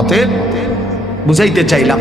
অতএব বুঝাইতে চাইলাম,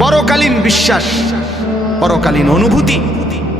পরকালীন বিশ্বাস, পরকালীন অনুভূতি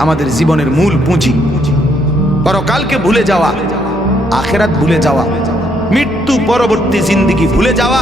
আমাদের জীবনের মূল পুঁজি। পরকালকে ভুলে যাওয়া, আখেরাত ভুলে যাওয়া, মৃত্যু পরবর্তী জিন্দিগি ভুলে যাওয়া,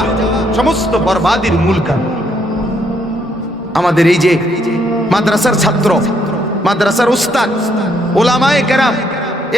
সমস্ত বরবাদির মূল কারণ। আমাদের এই যে মাদ্রাসার ছাত্র, মাদ্রাসার উস্তাদ, ওলামায়ে কেরাম,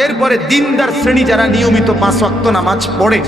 এরপরে দিনদার শ্রেণি যারা নিয়মিত পাঁচ নামাজ পড়ে,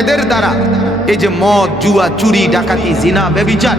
এদের দ্বারা এই যে মদ, জুয়া, চুরি, ডাকাতি, জিনা বেবিচার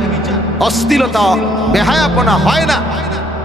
অস্থিরতা, বেহায়াপনা হয় না।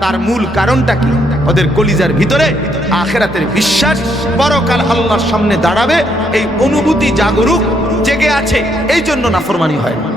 তার মূল কারণটা কি? ওদের কলিজার ভিতরে আখেরাতের বিশ্বাস। পরকাল আল্লাহর সামনে দাঁড়াবে, এই অনুভূতি জাগরুক, জেগে আছে, এই জন্য নাফরমানি হয় না।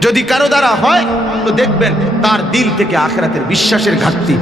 যদি কারও দ্বারা হয়, তো দেখবেন তার দিল থেকে আখেরাতের বিশ্বাসের ঘাটতি।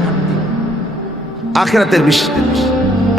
আখেরাতের বিশ্বাস।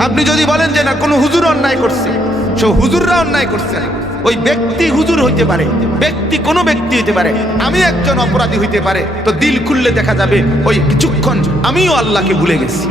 আপনি যদি বলেন যে না, কোনো হুজুর অন্যায় করছে, সে হুজুররা অন্যায় করছে না। ওই ব্যক্তি হুজুর হইতে পারে, ব্যক্তি কোনো ব্যক্তি হইতে পারে, আমি একজন অপরাধী হইতে পারে, তো দিল খুললে দেখা যাবে ওই কিছুক্ষণ আমিও আল্লাহকে ভুলে গেছি।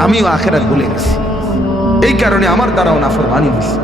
আমিও আখেরাত ভুলে গেছি। এই কারণে আমার দ্বারাও নাফরমানি হয়েছে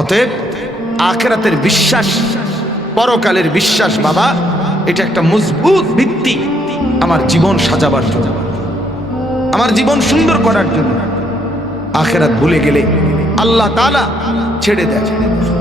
অতএব আখেরাতের বিশ্বাস, পরকালের বিশ্বাস, বাবা, এটা একটা মজবুত ভিত্তি আমার জীবন সাজাবার জন্য। আমার জীবন সুন্দর করার জন্য। আখেরাত ভুলে গেলে আল্লাহ তালা ছেড়ে দেয়।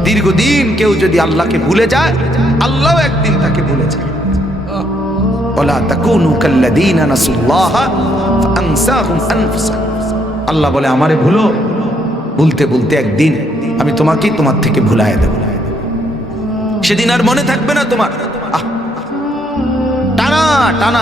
দীর্ঘদিন কেউ যদি আল্লাহকে ভুলে যায় আল্লাহ একদিন তাকে ভুলে যায়। আল্লাহ বলে, আমারে ভুলো। ভুলতে ভুলতে একদিন আমি তোমাকেই তোমার থেকে ভুলায় দেব। সেদিন আর মনে থাকবে না তোমার। টানা টানা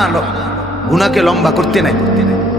গুনাকে লম্বা করতে নাই।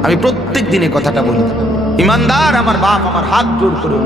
আমি প্রত্যেক দিনে কথাটা বলি। ইমানদার, আমার বাপ আমার হাত জোর করে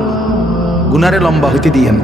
গুনারে লম্বা হইতে দিই আমি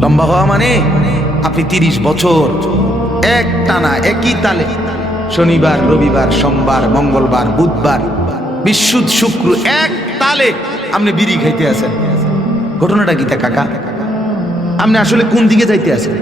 লম্বা হওয়া মানে আপনি তিরিশ বছর এক টানা একই তালে, শনিবার, রবিবার, সোমবার, মঙ্গলবার, বুধবার, বিশুদ্ধ শুক্র এক তালে আপনি বিড়ি খাইতে আছেন। ঘটনাটা কি তা, কাকা? আপনি আসলে কোন দিকে যাইতে আছেন?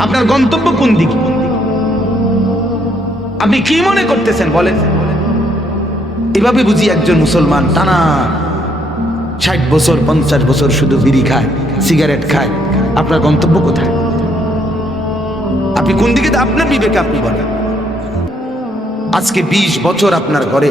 আপনার গন্তব্য কোন দিকে? আপনি কি মনে করতেছেন বলেন? এভাবে বুঝি একজন মুসলমান টানা ষাট বছর, পঞ্চাশ বছর শুধু বিড়ি খায়, সিগারেট খায়। আপনার গন্তব্য কোথায়? আপনি কোন দিকে আপনার বিবেকে আপনি বলেন। আজকে ২০ বছর আপনার ঘরে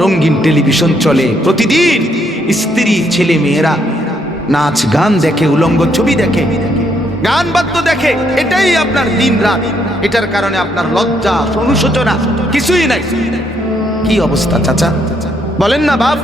রঙিন টেলিভিশন চলে। প্রতিদিন স্ত্রী, ছেলে, মেয়েরা নাচ, গান দেখে, উলঙ্গ ছবি দেখে, গান বাদ্য দেখে। এটাই আপনার দিন রাত এটার কারণে আপনার লজ্জা, অনুশোচনা কিছুই নাই। কি অবস্থা, চাচা? বলেন না, বাপ।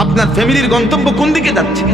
আপনার ফ্যামিলির গন্তব্য কোন দিকে যাচ্ছে?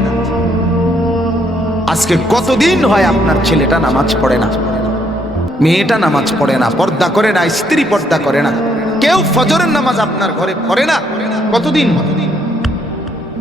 আজকে কতদিন হয় আপনার ছেলেটা নামাজ পড়ে না? মেয়েটা নামাজ পড়ে না, পর্দা করে না, স্ত্রী পর্দা করে না। কেউ ফজরের নামাজ আপনার ঘরে পড়ে না? কতদিন?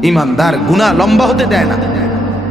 ইমানদার গুণা লম্বা হতে দেয় না।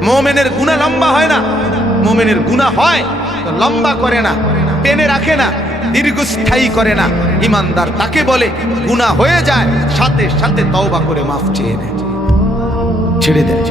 মোমেনের গুণা লম্বা হয় না। মোমেনের গুণা হয় লম্বা করে না। টেনে রাখে না, দীর্ঘস্থায়ী করে না। ইমানদার তাকে বলে গুণা হয়ে যায়, সাথে সাথে তওবা করে মাফ চেয়ে নেয়। ছেড়ে দেয়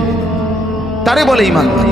তারে বলে ইমানদার,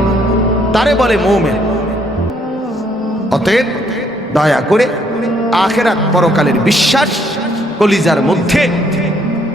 তারে বলে মোমেন। অতএব দয়া করে আখেরাত পরকালের বিশ্বাস কলিজার মধ্যে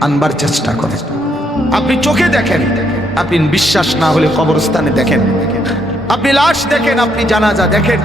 আনবার চেষ্টা করে আপনি চোখে দেখেন, আপনি বিশ্বাস না হলে কবরস্থানে দেখেন। আপনি লাশ দেখেন, আপনি জানাজা দেখেন।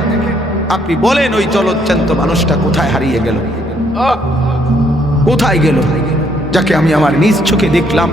আপনি বলেন ওই জলজ্জান্ত মানুষটা কোথায় হারিয়ে গেল? কোথায় গেল? যাকে আমি আমার নিজ চোখে দেখলাম,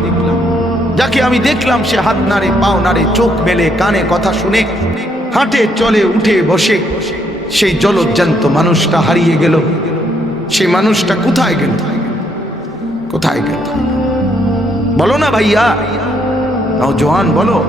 যাকে আমি দেখলাম সে হাত নাড়ে, পাও নাড়ে, চোখ মেলে, কানে কথা শুনে, হাঁটে, চলে, উঠে, বসে, সেই জলজ্জান্ত মানুষটা হারিয়ে গেল। সেই মানুষটা কোথায় গেল? কোথায় গেল? বলো না ভাইয়া। নাও জোয়ান, বলো।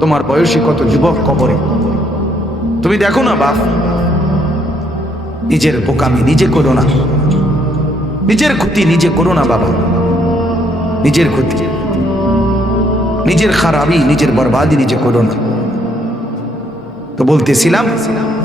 তোমার বয়সী কত যুবক কবরে? তুমি দেখো না বাপ। নিজের বোকামি নিজে করো না। নিজের ক্ষতি নিজে করো না, বাবা। নিজের ক্ষতি। নিজের খারাপই নিজের বরবাদি নিজে করো না। তো বলতেছিলাম,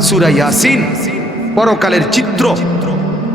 সুরা ইয়াসিন পরকালের চিত্র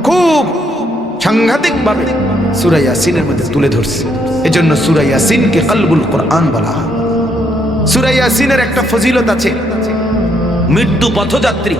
খুব সাংঘাতিক ভাবে সুরা ইয়াসিনের মধ্যে তুলে ধরছে। এজন্য সুরা ইয়াসিনকে কলবুল কোরআন বলা হয়। সুরা ইয়াসিনের একটা ফজিলত আছে, মৃত্যু পথযাত্রী।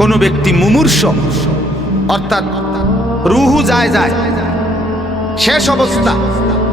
কোন ব্যক্তি মুমূর্ষ, অর্থাৎ রুহু যায় যায়, শেষ অবস্থা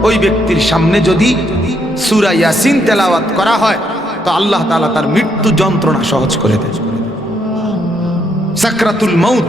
ওই ব্যক্তির সামনে যদি সুরা ইয়াসিন তেলাওয়াত করা হয়, তো আল্লাহ তালা তার মৃত্যু যন্ত্রণা সহজ করে দেয় সাকরাতুল মৌত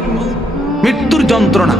মৃত্যুর যন্ত্রণা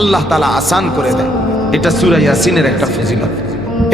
আল্লাহ তালা আসান করে দেয় এটা সুরা ইয়াসিনের একটা ফজিলত।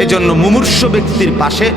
এজন্য মুমূর্ষ ব্যক্তির পাশে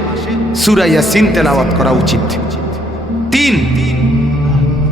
সুরা ইয়াসিন তেলাওয়াত করা উচিত। তিন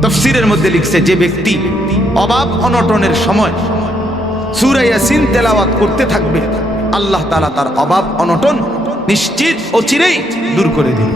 তফসিরের মধ্যে লিখছে, যে ব্যক্তি অভাব অনটনের সময় সুরা ইয়াসিন তেলাওয়াত করতে থাকবে, আল্লাহ তালা তার অভাব অনটন নিশ্চিত ও চিরেই দূর করে দিবে।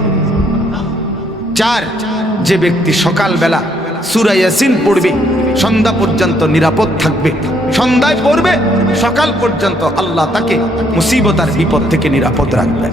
চার, যে ব্যক্তি সকালবেলা সুরা ইয়াসিন পড়বে, সন্ধ্যা পর্যন্ত নিরাপদ থাকবে, সন্ধ্যায় পড়বে, সকাল পর্যন্ত আল্লাহ তাকে মুসিবত আর বিপদ থেকে নিরাপদ রাখবে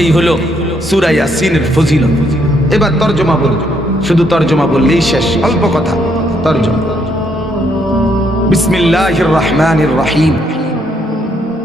এই হলো সুরা ইয়াসিনের ফজিলত। এবার তর্জমা বলুন। শুধু তর্জমা বললেই শেষ, অল্প কথা, তর্জমা। বিসমিল্লাহির রহমানির রহিম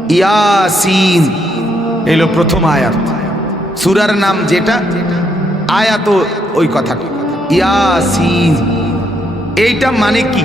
ইয়াসিন, এলো প্রথম আয়াত। সুরার নাম যেটা, আয়াত ওই কথাটা। ইয়াসিন, এইটা মানে কি?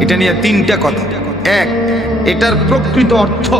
এটা নিয়ে তিনটা কথা। এক, এটার প্রকৃত অর্থ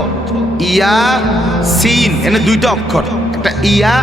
ইয়া সিন এনে দুইটা অক্ষর, একটা ইয়া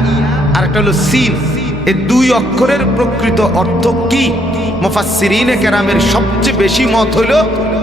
আর একটা হলো সিন। এই দুই অক্ষরের প্রকৃত অর্থ কি? মুফাসসিরিনে কেরামের সবচেয়ে বেশি মত হইল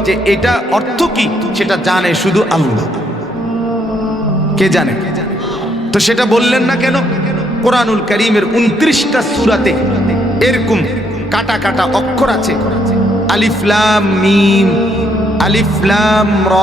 যে এটা অর্থ কি? সেটা জানে শুধু আল্লাহ। কে জানে? তো সেটা বললেন না কেন? কোরআনুল করিমের উনত্রিশটা সুরাতে এরকম কাটা কাটা অক্ষর আছে। আলিফলাম মিম আলিফলাম র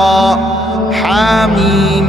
হামিম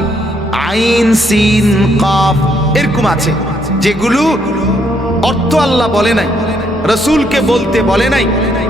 আইন, সিন, কাফ এরকম আছে। যেগুলো অর্থ আল্লাহ বলে নাই, রসুলকে বলতে বলে নাই,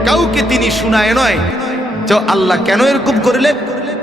কাউকে তিনি শুনায় নয়। তো আল্লাহ কেন এরকম করলেন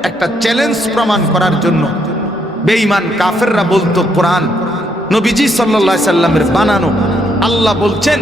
একটা চ্যালেঞ্জ প্রমাণ করার জন্য। বেঈমান কাফেররা বলতো কোরআন, নবীজি সাল্লা সাল্লামের বানানো। আল্লাহ বলছেন,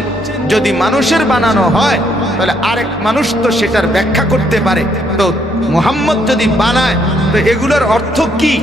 যদি মানুষের বানানো হয়, তাহলে আরেক মানুষ তো সেটার ব্যাখ্যা করতে পারে। তো মোহাম্মদ যদি বানায়, তো এগুলোর অর্থ কি?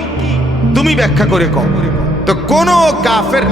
তুমি ব্যাখ্যা করে কও। তো কোন কাফের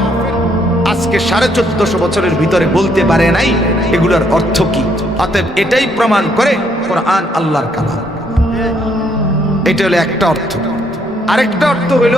আজকে সাড়ে চোদ্দশো বছরের ভিতরে বলতে পারে নাই এগুলোর অর্থ কি? অতএব এটাই প্রমাণ করে কোরআন আল্লাহর কালাম। এটা হলো একটা অর্থ। আরেকটা অর্থ হইল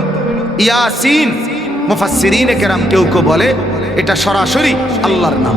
ইয়াসিন মুফাসসিরিনে কেরাম কেউ কেউ বলে, এটা সরাসরি আল্লাহর নাম।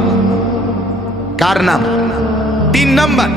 কার নাম? তিন নাম্বার।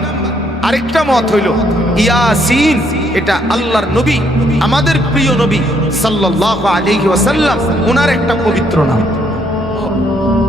আরেকটা মত হইল ইয়াসিন, এটা আল্লাহর নবী, আমাদের প্রিয় নবী সাল্লাল্লাহু আলাইহি ওয়াসাল্লাম ওনার একটা পবিত্র নাম।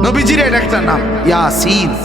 নবীজির এটা একটা নাম, ইয়াসিন।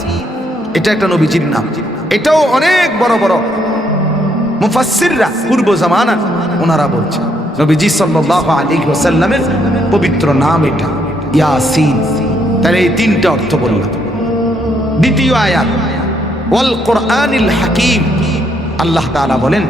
এটা একটা নবীজির নাম। এটাও অনেক বড় বড়। মুফাসসিররা পূর্ব জামানা ওনারা বলছে, নবীজি সাল্লাল্লাহু আলাইহি ওয়াসাল্লামের পবিত্র নাম এটা, ইয়াসিন। তাহলে এই তিনটা অর্থ বললাম। দ্বিতীয় আয়াত, ওয়াল কোরআনিল হাকিম। আল্লাহ তাআলা বলেন,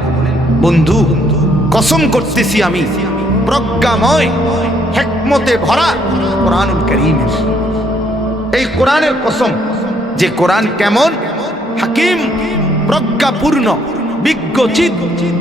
বন্ধু, কসম করতেছি আমি, প্রজ্ঞাময়, হেকমতে ভরা কোরআনুল করিমের এই কোরআনের কসম, যে কোরআন কেমন? হাকিম, প্রজ্ঞাপূর্ণ বিজ্ঞচিত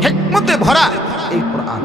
হেকমতে ভরা এই কোরআন।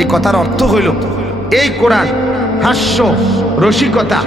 এই কথার অর্থ হইল, এই কোরআন হাস্য, রসিকতা,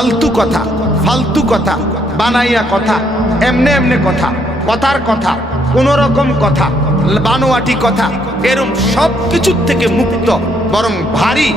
আলতু কথা, ফালতু কথা, বানাইয়া কথা, এমনে এমনে কথা, কথার কথা কোন রকম কথা, বানোয়াটি কথা, এরম সব কিছুর থেকে মুক্ত, বরং ভারী,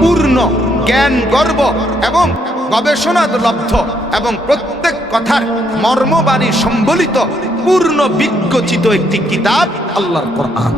পূর্ণ জ্ঞান, গর্ব এবং গবেষণা লব্ধ এবং প্রত্যেক কথার মর্মবাণী সম্বলিত পূর্ণ বিজ্ঞচিত একটি কিতাব আল্লাহর কোরআন।